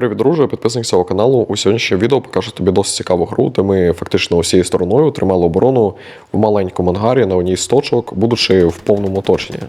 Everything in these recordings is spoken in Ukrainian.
Привіт, друже, підписник цього каналу. У сьогоднішньому відео покажу тобі досить цікаву гру, де ми фактично усією стороною тримали оборону в маленькому ангарі на одній з точок, будучи в повному оточенні.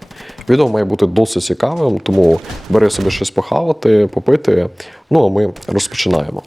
Відео має бути досить цікавим, тому бери собі щось похавати, попити. Ну а ми розпочинаємо.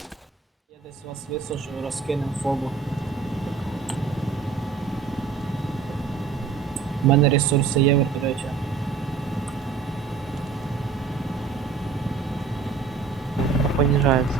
Я десь вас висажу, розкинем фобу. У мене ресурси є, вертольоті. Понижается.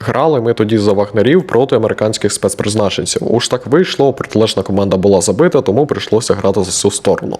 Грали ми тоді за вагнерів проти американських спецпризначенців. Уж так вийшло, протилежна команда була забита, тому прийшлося грати за цю сторону.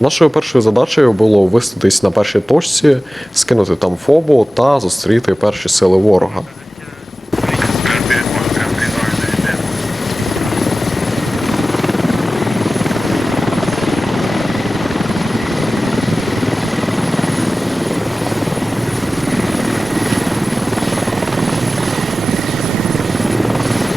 Нашою першою задачею було висадитись на першій точці, скинути там фобу та зустріти перші сили ворога.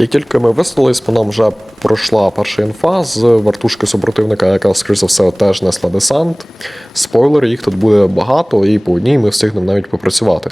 Як тільки ми висунулись, по нам вже пройшла перша інфа з вартушки супротивника, яка, скоріш за все, теж несла десант. Спойлер, їх тут буде багато, і по одній ми встигнемо навіть попрацювати.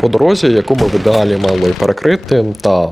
По дорозі, яку ми в ідеалі мали перекрити та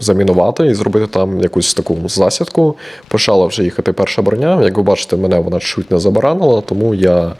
замінувати і зробити там якусь таку засідку, почала вже їхати перша броня. Як ви бачите, мене вона чуть не забаранила, тому я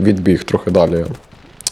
відбіг трохи далі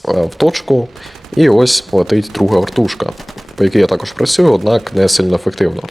е, в точку. І ось летить друга вертушка, по якій я також працюю, однак не сильно ефективно.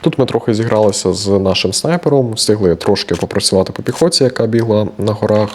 Тут ми трохи зігралися з нашим снайпером, встигли трошки попрацювати по піхоті, яка бігла на горах.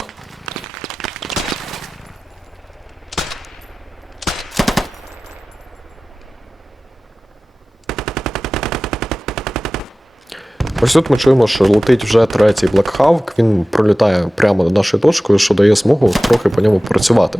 Ось тут ми чуємо, що летить вже третій Black Hawk, він пролітає прямо над нашою точкою, що дає змогу трохи по ньому працювати.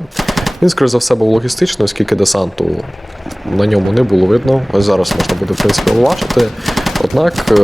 Він, скоріш за все, був логістичний, оскільки десанту на ньому не було видно. Ось зараз можна буде, в принципі, побачити. Однак е,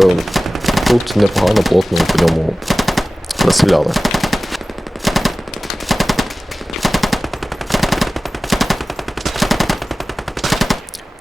тут непогано плотно по ньому настріляли.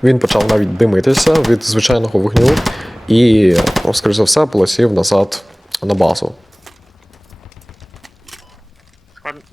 Він почав навіть димитися від звичайного вогню і, скоріш за все, полетів назад на базу.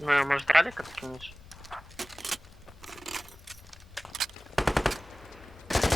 Ну, скинешь?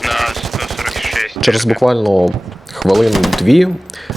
На 146. Через буквально хвилин дві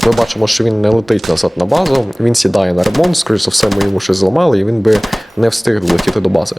ми бачимо, що він не летить назад на базу, він сідає на ремонт, скоріш за все, ми йому щось зламали, і він би не встиг долетіти до бази.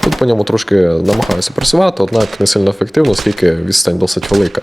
Тут по ньому трошки намагаюся працювати, однак не сильно ефективно, оскільки відстань досить велика.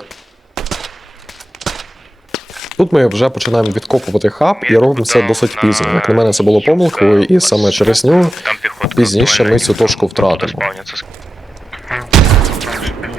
Тут ми вже починаємо відкопувати хаб і робимо це досить пізно. Як на мене, це було помилкою, і саме через нього Там пехотка пізніше ми цю точку актуальна, втратимо. спавнится.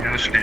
Не нашли.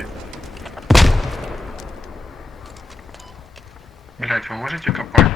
Блять, вы можете копать?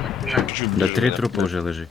Да три трупа уже лежит.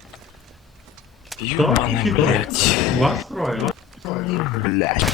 Ёбаный, блядь. Вас трое. Блядь.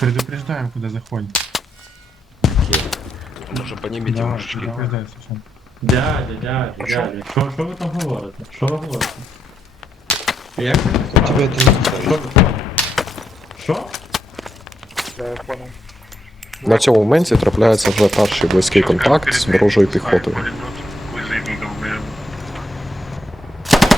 Предупреждаем, куда заходим. Може поднимите Давай, мужички. предупреждай совсем. Дядя, дядя, дядя. Що, що ви там говорите? Що ви говорите? Як ви Тебе это не касается. Що? На цьому моменті трапляється вже перший близький контакт з ворожою піхотою.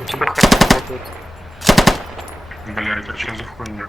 У тебя хорошо работает. Блять, а что за хуйня?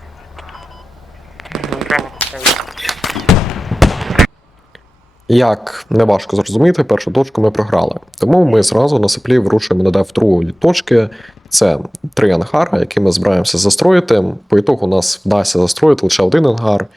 Як неважко зрозуміти, першу точку ми програли. Тому ми зразу на сеплі врушуємо на деф другої точки. Це три ангара, які ми збираємося застроїти. По ітогу нас вдасться застроїти лише один ангар,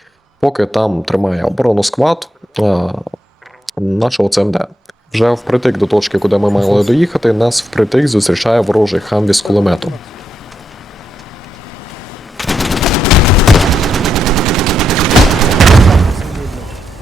поки там тримає оборону сквад а, нашого ЦМД. Вже впритик до точки, куди ми мали доїхати, нас впритик зустрічає ворожий хамві з кулеметом.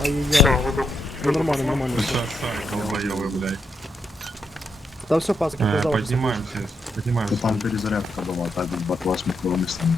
Ай-яй-яй. Ну нормально, нормально. Сейчас блядь. Там все паски, пожалуйста. Э, поднимаемся, поднимаемся. Там перезарядка была, так без батла с микровым местом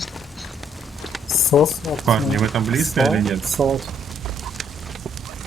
Сос. Парни, вы ну, там близко или нет? Сос.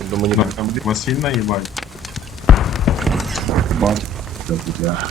Думаю, не ну, там вас сильно ебать. Бать. Да, бля.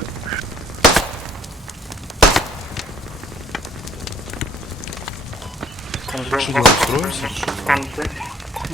Что, устроимся?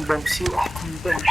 Бомб сила, бомб.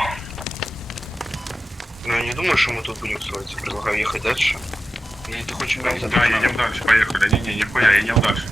Ну я не думаю, что мы тут будем строиться. Предлагаю ехать дальше. Или ты хочешь прям Да, едем дальше, поехали. Не-не, нихуя, едем дальше.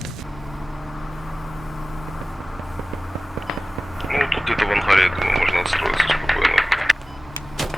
Ну, тут где-то в ангаре, я думаю, можно отстроиться спокойно.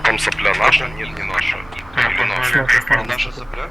Там сопля наша? Нет, не наша. Или наша? А наша сопля?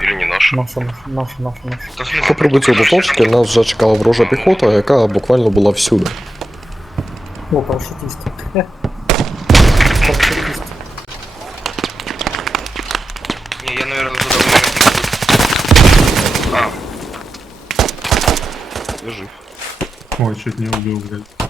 Или не наша? Наша, наша, наша, наша, По прибуттю до точки нас вже чекала ворожа піхота, яка буквально була всюди. О, парашютист. Ой, чуть не убил, блядь.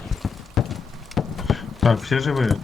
Так, все живые?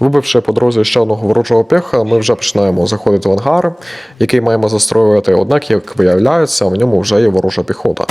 Вибивши по дорозі ще одного ворожого пеха, ми вже починаємо заходити в ангар, який маємо застроювати. Однак, як виявляється, в ньому вже є ворожа піхота.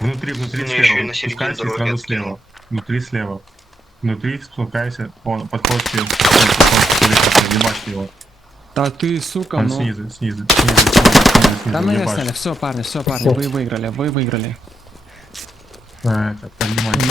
Внутри, внутри Меня еще и слева. на середину Спускайся и дороги сразу откинул. слева. Внутри слева. Внутри спускайся. Он, подходите. подходите, Ебашьте его. Да ты, сука, Он ну. снизу, снизу, снизу, снизу, снизу, снизу. Да мы ебашь. сняли. Все, парни, все, парни, вы выиграли, вы выиграли. А, это, поднимайте.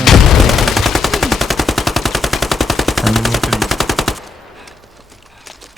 Они внутри.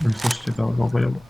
Ну, слушайте, этого долбоеба.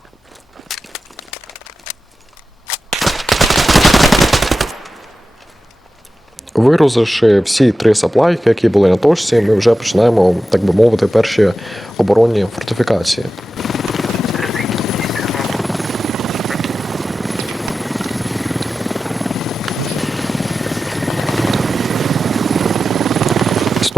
Вигрузивши всі три саплайки, які були на точці, ми вже починаємо, так би мовити, перші оборонні фортифікації.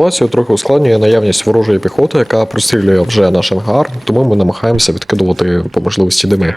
Ситуацію трохи ускладнює наявність ворожої піхоти, яка прострілює вже наш ангар, тому ми намагаємося відкидувати по можливості дими.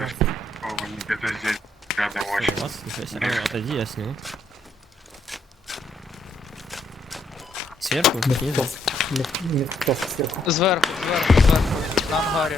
Отойди, я сниму. Сверху? Снизу? Зверху, зверху, зверху, на ангарі.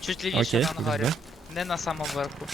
Чуть лівіше Окей, на ангарі. Не на самому верху.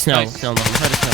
Снял, снял, на ангаре снял.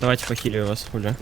Давайте похилю вас, хуля.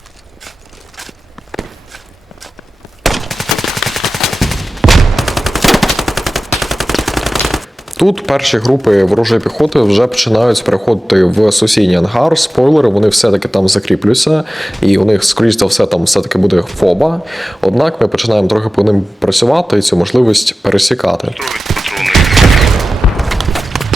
Тут перші групи ворожої піхоти вже починають переходити в сусідній ангар. Спойлери, вони все-таки там закріплюються, і у них, скоріш за все, там все-таки буде фоба. Однак ми починаємо трохи по ним працювати і цю можливість пересікати.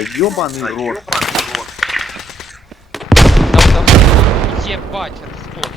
Ёбаный рот. Там, там, єбать, розход.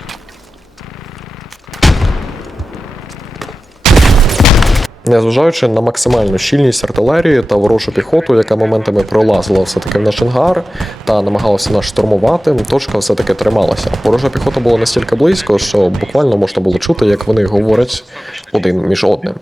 Незважаючи на максимальну щільність артилерії та ворожу піхоту, яка моментами пролазила все-таки в наш ангар та намагалася нас штурмувати, точка все-таки трималася. Ворожа піхота була настільки близько, що буквально можна було чути, як вони говорять один між одним.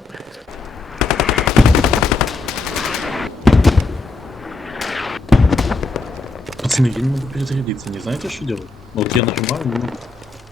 Пацаны, я не могу перезарядиться, не знаете, что делать? Вот я нажимаю, ну,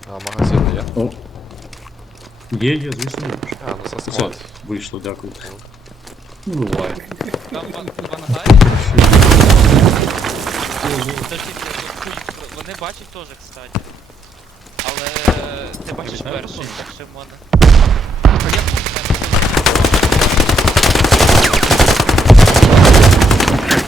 А, магазин є? е, е, звісно, ні. А, ну Все, сосклад. вийшло, дякую. Ну, буває. Там в, в ангарі. Подожди, тут вони бачать теж, кстати. Але ти бачиш перший, так що можна. Я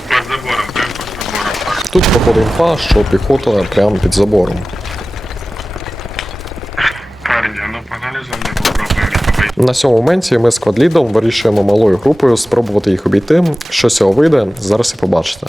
под забором. Тут проходить інфа, що піхота прямо під забором. На цьому моменті ми з квадлідом вирішуємо малою групою спробувати їх обійти. Що цього вийде, зараз і побачите.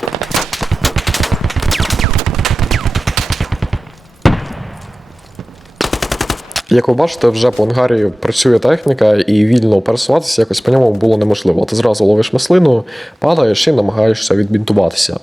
Як ви бачите, вже по ангарі працює техніка, і вільно пересуватися якось по ньому було неможливо. Ти зразу ловиш маслину, падаєш і намагаєшся відбінтуватися.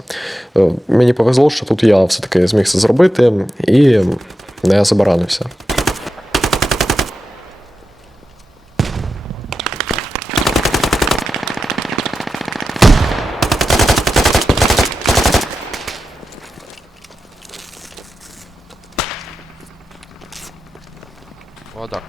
Е, Мені повезло, що тут я все-таки зміг це зробити і не забаранився.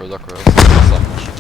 Дякую, дякую. Я сам пишу.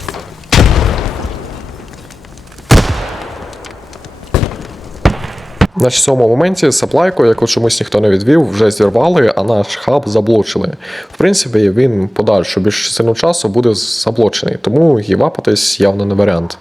На цьому моменті саплайку, яку чомусь ніхто не відвів, вже зірвали, а наш хаб заблочили. В принципі, він подальшу більш частину часу буде заблочений, тому гівапатись явно не варіант.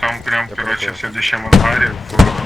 Там прям, Я короче, понял. в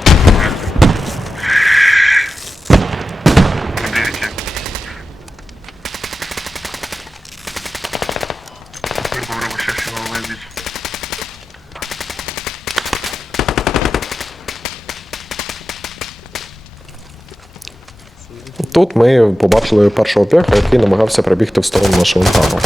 Тут ми побачили першого пеха, який намагався пробігти в сторону нашого ангару.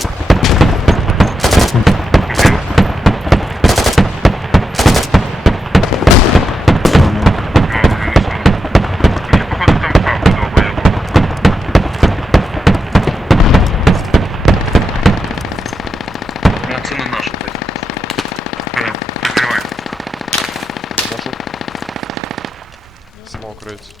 Походу там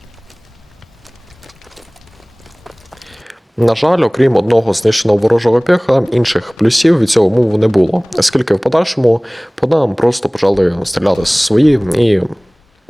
На жаль, окрім одного знищеного ворожого пеха, інших плюсів від цього муву не було, оскільки в подальшому по нам просто почали стріляти свої, і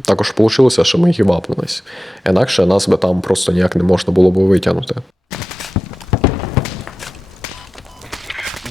також вийшло, що ми гівапнулись. Інакше нас би там просто ніяк не можна було б витягнути.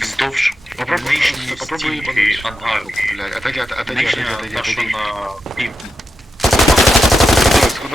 Вздовж. Попробуй, попробуй ангару, блядь. Отойди, отойди, отойди, отойди.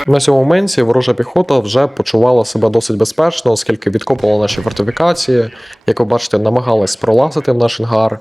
На цьому моменті ворожа піхота вже почувала себе досить безпечно, оскільки відкопувала наші фортифікації, як ви бачите, намагалась пролазити в наш ангар.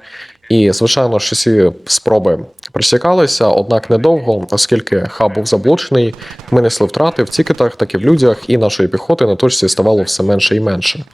І, звичайно, що ці спроби присікалися, однак недовго, оскільки хаб був заблочений, ми несли втрати в тікетах, так і в людях, і нашої піхоти на точці ставало все менше і менше.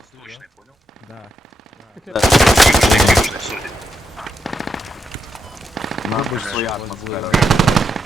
Всё, давай туда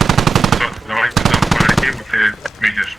полетим, и ты видишь.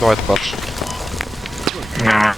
Давайте перший. Давай.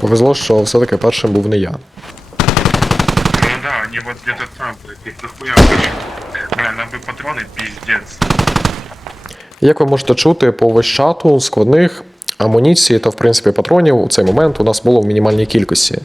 Повезло, що все-таки першим був не я. Ну да, они вот где-то там, блядь, их дохуя очень. Бля, нам бы патроны пиздец. Як ви можете чути по весь чату, складних амуніції та в принципі патронів у цей момент у нас було в мінімальній кількості.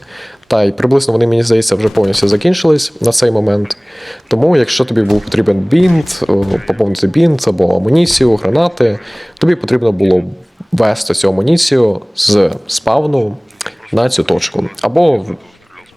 Та й приблизно вони, мені здається, вже повністю закінчились на цей момент. Тому, якщо тобі був потрібен бінт, поповнити бінт або амуніцію, гранати, тобі потрібно було вести цю амуніцію з спавну на цю точку. Або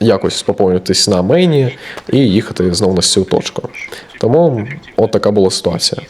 якось поповнитись на мейні і їхати знову на цю точку. Тому от така була ситуація.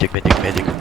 Medic medic medic.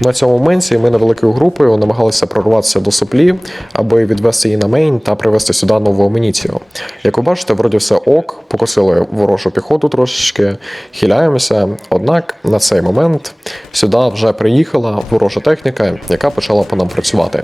На цьому моменті ми невеликою групою намагалися прорватися до соплі, аби відвести її на мейн та привезти сюди нову амуніцію. Як ви бачите, вроді все ок, покосили ворожу піхоту трошечки, хиляємося. Однак на цей момент сюди вже приїхала ворожа техніка, яка почала по нам працювати.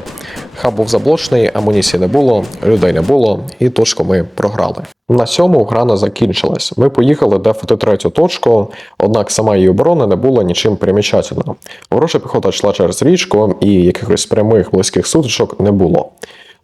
Хаб був заблочений, амуніції не було, людей не було, і точку ми програли. На цьому гра не закінчилась. Ми поїхали дефати третю точку, однак сама її оборона не була нічим примічательна. Ворожа піхота йшла через річку, і якихось прямих близьких сутичок не було.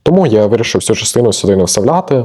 Тому я вирішив цю частину сюди не вставляти.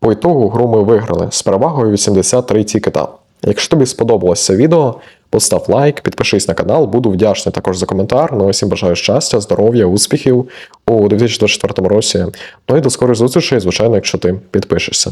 По ітогу гру ми виграли з перевагою 83 тікета. Якщо тобі сподобалось це відео, постав лайк, підпишись на канал, буду вдячний також за коментар. Ну і всім бажаю щастя, здоров'я, успіхів у 2024 році. Ну і до скорої зустрічі, звичайно, якщо ти підпишешся.